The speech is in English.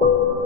you